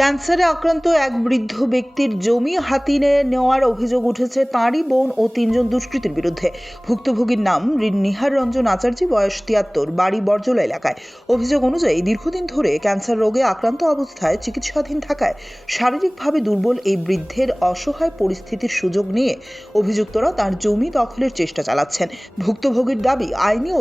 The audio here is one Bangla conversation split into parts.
ক্যান্সারে আক্রান্ত এক বৃদ্ধ ব্যক্তির জমি হাতিয়ে নেওয়ার অভিযোগ উঠেছে তাঁরই বোন ও তিনজন দুষ্কৃতীর বিরুদ্ধে। ভুক্তভোগীর নাম নিহার রঞ্জন আচার্য, বয়স তিয়াত্তর, বাড়ি বরজলা এলাকায়। অভিযোগ অনুযায়ী দীর্ঘদিন ধরে ক্যান্সার রোগে আক্রান্ত অবস্থায় চিকিৎসাধীন থাকায় শারীরিকভাবে দুর্বল এই বৃদ্ধের অসহায় পরিস্থিতির সুযোগ নিয়ে অভিযুক্তরা তার জমি দখলের চেষ্টা চালাচ্ছেন। ভুক্তভোগীর দাবি, আইনি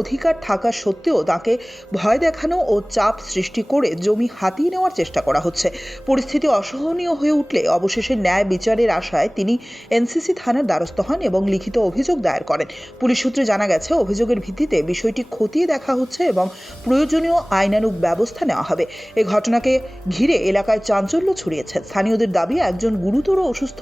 অধিকার থাকা সত্ত্বেও তাকে ভয় দেখানো ও চাপ সৃষ্টি করে জমি হাতিয়ে নেওয়ার চেষ্টা করা হচ্ছে। পরিস্থিতি অসহনীয় হয়ে উঠলে অবশেষে ন্যায় বিচারের আশায় তিনি এনসিসি থানার দ্বারস্থ হন এবং লিখিত অভিযোগ দায়ের করেন। পুলিশ সূত্রে জানা গেছে, অভিযোগের ভিত্তিতে বিষয়টি খতিয়ে দেখা হচ্ছে এবং প্রয়োজনীয় আইনানুগ ব্যবস্থা নেওয়া হবে। এ ঘটনাকে ঘিরে এলাকায় চাঞ্চল্য ছড়িয়েছে। স্থানীয়দের দাবি, একজন গুরুতর অসুস্থ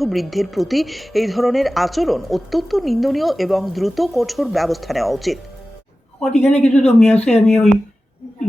বৃদ্ধের প্রতি এই ধরনের আচরণ অত্যন্ত নিন্দনীয় এবং দ্রুত কঠোর ব্যবস্থা নেওয়া উচিত। আমার কিছু জমি আছে, আমি ওই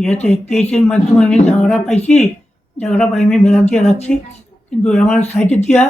ইয়েতে কেসের মাধ্যমে আমি জায়গাটা পাইছি জায়গাটা পাই আমি মেলা দিয়ে রাখছি কিন্তু আমার সাইডে দিয়া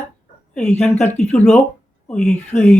এইখানকার কিছু লোক, ওই সেই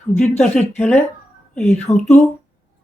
সুজিত দাসের ছেলে, এই সতু,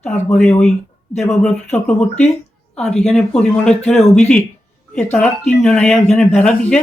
তারপরে ওই দেবব্রত চক্রবর্তী আর এখানে পরিমলের ছেলে অভিজিৎ, এ তারা তিনজন এখানে বেড়া দিছে।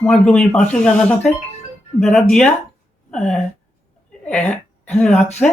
আমার জমির পাশে জায়গাটাতে বেড়া দিয়া রাখছে।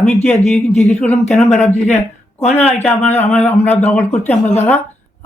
আমি দিয়ে জিজ্ঞেস করলাম, কেন বেড়া দিয়েছে কয়, না, এটা আমার আমার, আমরা দখল করছি, আমরা জায়গা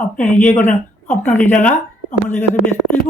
আপনি ইয়ে করে আপনার এই জায়গা আমাদের কাছে বেশ দিব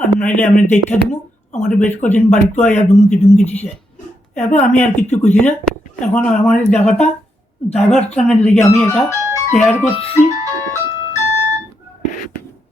আর নাইলে আমি দেখা দেবো। আমাদের বেশ কদিন বাড়িতে আইয়া ধুমকি ধুমকি দিছে। এবার আমি আর কিছু খুঁজি না। এখন আমার এই জায়গাটা ড্রাইভার ডাইভার্সনের দিকে আমি এটা শেয়ার করছি।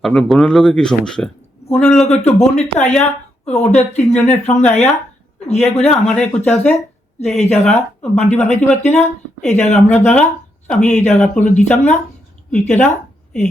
আপনার বোনের লোকে কি সমস্যা? কোনো লোকের তো বর্ণিত আইয়া ওই ওদের তিনজনের সঙ্গে আইয়া ইয়ে করে আমার কোথা আছে যে এই জায়গা মাটি বানাইতে পারছি না এই জায়গা আমরা জায়গা আমি এই জায়গা তুলে দিতাম না। তুই কেটা এই।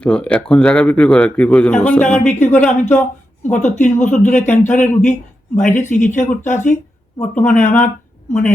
তো এখন জায়গা বিক্রি করার কি প্রয়োজন এখন জায়গা বিক্রি করে আমি তো গত তিন বছর ধরে ক্যান্সারের রুগী বাইরে চিকিৎসা করতে আছি বর্তমানে আমার মানে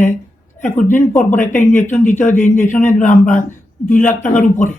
একুশ দিন পর পর একটা ইঞ্জেকশন দিতে হয় যে ইঞ্জেকশনের দাম প্রায় দুই লাখ টাকার উপরে।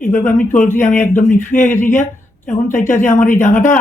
এইভাবে আমি চলছি আমি একদম হয়ে গেছি গিয়া। এখন চাইতেছি আমার এই জায়গাটা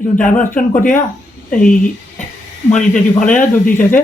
একটু ডাইভার্সন করিয়া এই মাটিটাটি ভালো যদি কাছে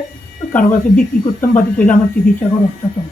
কারও কাছে বিক্রি করতাম বাড়ি চলে আমার চিকিৎসা খরচটা চলে